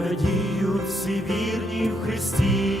радіють всі вірні в Христі,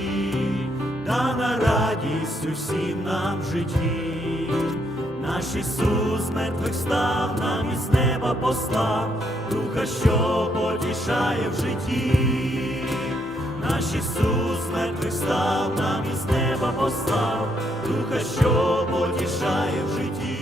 дана радість усім нам в житті. Наш Ісус мертвих став, нам із неба послав, Духа, що потішає в житті. Наш Ісус мертвих став, нам із неба послав, Духа, що потішає в житті.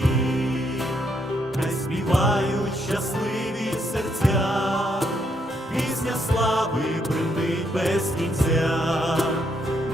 Хай співають щасливі серця, пісня слави бринить без кінця,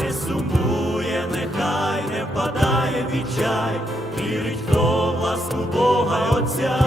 не сумує, нехай не впадає відчай, вірить, хто в ласку Бога Отця,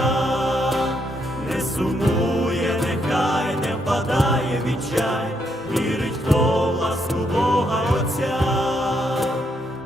не сумує, нехай не впадає відчай, вірить, хто в ласку Бога й Отця,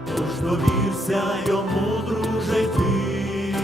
тож довірся йому, друже, ти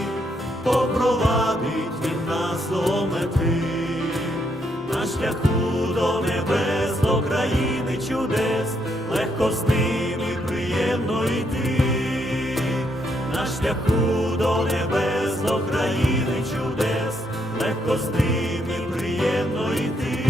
попровадить шляху до небес, до країни чудес, легко з ним і приємно йти, на шляху до небес, до країни чудес, легко з ним і приємно йти,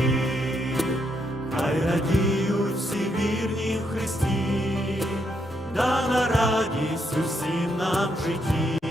хай радіють всі вірні в Христі, дана радість усім нам в житті.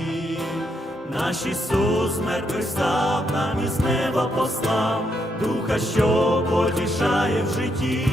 Наш Ісус з мертвих став, нам із неба послав, Духа, що потішає в житті.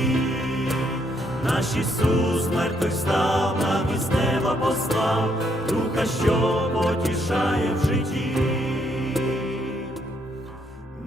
Наш Ісус з мертвих став, нам із неба послав, Духа, що потішає в житті.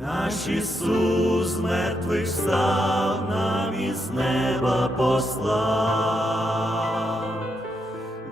Наш Ісус мертвих став, нам із неба послав.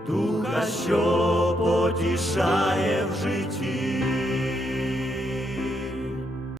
Духа, що потішає в житті.